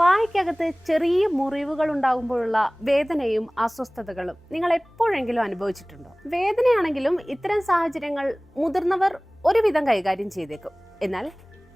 വായ്ക്കകത്ത് ചെറിയ മുറിവുകൾ ഉണ്ടാകുമ്പോഴുള്ള വേദനയും അസ്വസ്ഥതകളും നിങ്ങൾ എപ്പോഴെങ്കിലും അനുഭവിച്ചിട്ടുണ്ടോ? വേദനയാണെങ്കിലും ഇത്തരം സാഹചര്യങ്ങൾ മുതിർന്നവർ ഒരുവിധം കൈകാര്യം ചെയ്തേക്കും. എന്നാൽ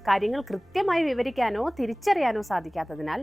കാര്യങ്ങൾ കൃത്യമായി വിവരിക്കാനോ തിരിച്ചറിയാനോ സാധിക്കാത്തതിനാൽ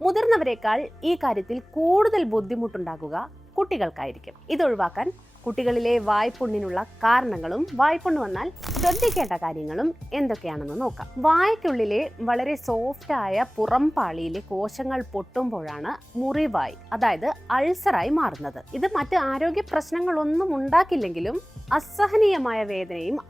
മുതിർന്നവരെക്കാൾ ഈ കാര്യത്തിൽ കൂടുതൽ ബുദ്ധിമുട്ടുണ്ടാകുക കുട്ടികൾക്കായിരിക്കും. ഇതൊഴിവാക്കാൻ കുട്ടികളിലെ വായ്പുണ്ണിനുള്ള കാരണങ്ങളും വായ്പുണ്ണ് വന്നാൽ ശ്രദ്ധിക്കേണ്ട കാര്യങ്ങളും എന്തൊക്കെയാണെന്ന് നോക്കാം. വായ്ക്കുള്ളിലെ വളരെ സോഫ്റ്റ് ആയ പുറംപാളിയിലെ കോശങ്ങൾ പൊട്ടുമ്പോഴാണ് മുറിവായി അതായത് അൾസറായി മാറുന്നത്. ഇത് മറ്റ് ആരോഗ്യ പ്രശ്നങ്ങളൊന്നും ഉണ്ടാക്കില്ലെങ്കിലും അസഹനീയമായ വേദനയും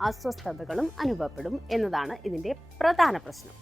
അസ്വസ്ഥതകളും അനുഭവപ്പെടും എന്നതാണ് ഇതിന്റെ പ്രധാന പ്രശ്നം.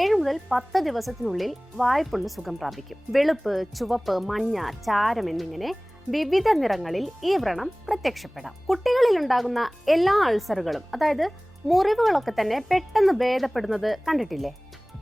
ഏഴ് മുതൽ പത്ത് ദിവസത്തിനുള്ളിൽ വായ്പുണ്ണ് സുഖം പ്രാപിക്കും. വെളുപ്പ് ചുവപ്പ് മഞ്ഞ ചാരം എന്നിങ്ങനെ വിവിധ നിറങ്ങളിൽ ഈ വ്രണം പ്രത്യക്ഷപ്പെടാം. കുട്ടികളിൽ ഉണ്ടാകുന്ന എല്ലാ അൾസറുകളും അതായത് മുറിവുകളൊക്കെ തന്നെ പെട്ടെന്ന് ഭേദപ്പെടുന്നത് കണ്ടിട്ടില്ലേ?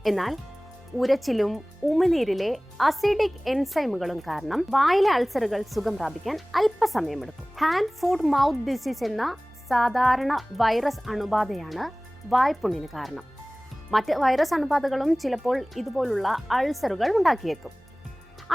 എന്നാൽ ഉരച്ചിലും ഉമിനീരിലെ അസിഡിക് എൻസൈമുകളും കാരണം വായിലെ അൾസറുകൾ സുഖം പ്രാപിക്കാൻ അല്പസമയമെടുക്കും. ഹാൻഡ് ഫുഡ് മൗത്ത് ഡിസീസ് എന്ന സാധാരണ വൈറസ് അണുബാധയാണ് വായ്പുണ്ണിന് കാരണം. മറ്റ് വൈറസ് അണുബാധകളും ചിലപ്പോൾ ഇതുപോലുള്ള അൾസറുകൾ ഉണ്ടാക്കിയേക്കും.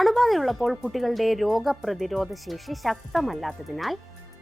അണുബാധയുള്ളപ്പോൾ കുട്ടികളുടെ രോഗപ്രതിരോധ ശേഷി ശക്തമല്ലാത്തതിനാൽ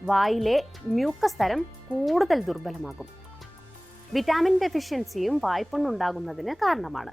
വായിലെ മ്യൂക്കസ് തരം കൂടുതൽ ദുർബലമാകും. വിറ്റാമിൻ ഡെഫിഷ്യൻസിയും വായ്പുണ്ണുണ്ടാകുന്നതിന് കാരണമാണ്.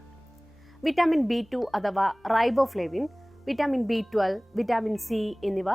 വിറ്റാമിൻ ബി ടു അഥവാ riboflavin vitamin B twelve vitamin C എന്നിവ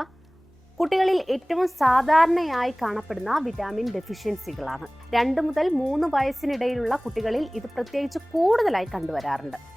കുട്ടികളിൽ ഏറ്റവും സാധാരണയായി കാണപ്പെടുന്ന വിറ്റാമിൻ ഡെഫിഷ്യൻസികളാണ്. രണ്ട് മുതൽ മൂന്ന് വയസ്സിനിടയിലുള്ള കുട്ടികളിൽ ഇത് പ്രത്യേകിച്ച് കൂടുതലായി കണ്ടുവരാറുണ്ട്.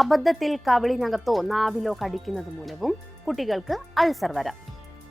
അബദ്ധത്തിൽ കവിളിനകത്തോ നാവിലോ കടിക്കുന്നത് മൂലവും കുട്ടികൾക്ക് അൾസർ വരാം.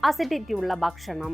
അസിഡിറ്റി ഉള്ള ഭക്ഷണം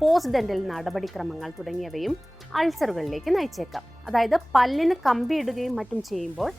പോസ്റ്റ് ഡെന്റൽ നടപടിക്രമങ്ങൾ തുടങ്ങിയവയും അൾസറുകളിലേക്ക് നയിച്ചേക്കാം. അതായത് പല്ലിന് കമ്പിയിടുകയും മറ്റും ചെയ്യുമ്പോൾ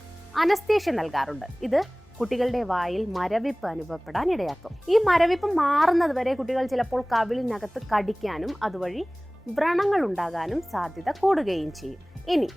അനസ്തേഷ്യ നൽകാറുണ്ട്. ഇത് കുട്ടികളുടെ വായിൽ മരവിപ്പ് അനുഭവപ്പെടാൻ ഇടയാക്കും. ഈ മരവിപ്പ് മാറുന്നത് വരെ കുട്ടികൾ ചിലപ്പോൾ കവിളിനകത്ത് കടിക്കാനും അതുവഴി വ്രണങ്ങൾ ഉണ്ടാകാനും സാധ്യത കൂടുകയും ചെയ്യും. ഇനി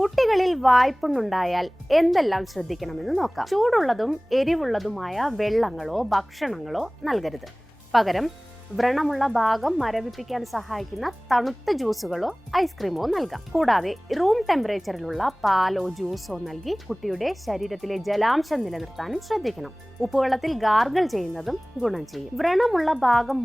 കുട്ടികളിൽ വായ്പുണ്ണുണ്ടായാൽ എന്തെല്ലാം ശ്രദ്ധിക്കണമെന്ന് നോക്കാം. ചൂടുള്ളതും എരിവുള്ളതുമായ വെള്ളങ്ങളോ ഭക്ഷണങ്ങളോ നൽകരുത്. പകരം വ്രണമുള്ള ഭാഗം മരവിപ്പിക്കാൻ സഹായിക്കുന്ന തണുത്ത ജ്യൂസുകളോ ഐസ്ക്രീമോ നൽകാം. കൂടാതെ റൂം ടെമ്പറേച്ചറിലുള്ള പാലോ ജ്യൂസോ നൽകി കുട്ടിയുടെ ശരീരത്തിലെ ജലാംശം നിലനിർത്താനും ശ്രദ്ധിക്കണം. ഉപ്പുവെള്ളത്തിൽ ഗാർഗിൾ ചെയ്യുന്നതും ഗുണം ചെയ്യും. വ്രണമുള്ള ഭാഗം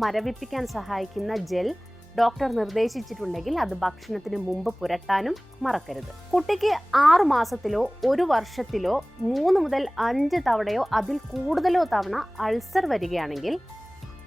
മരവിപ്പിക്കാൻ സഹായിക്കുന്ന ജെൽ ഡോക്ടർ നിർദ്ദേശിച്ചിട്ടുണ്ടെങ്കിൽ അത് ഭക്ഷണത്തിന് മുമ്പ് പുരട്ടാനും മറക്കരുത്. കുട്ടിക്ക് ആറു മാസത്തിലോ ഒരു വർഷത്തിലോ മൂന്ന് മുതൽ അഞ്ച് തവണയോ അതിൽ കൂടുതലോ തവണ അൾസർ വരികയാണെങ്കിൽ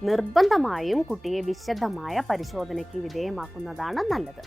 നിർബന്ധമായും കുട്ടിയെ വിശദമായ പരിശോധനയ്ക്ക് വിധേയമാക്കുന്നതാണ് നല്ലത്.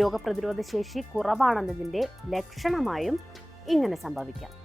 രോഗപ്രതിരോധ ശേഷി കുറവാണെന്നതിന്റെ ലക്ഷണമായും ഇങ്ങനെ സംഭവിക്കാം.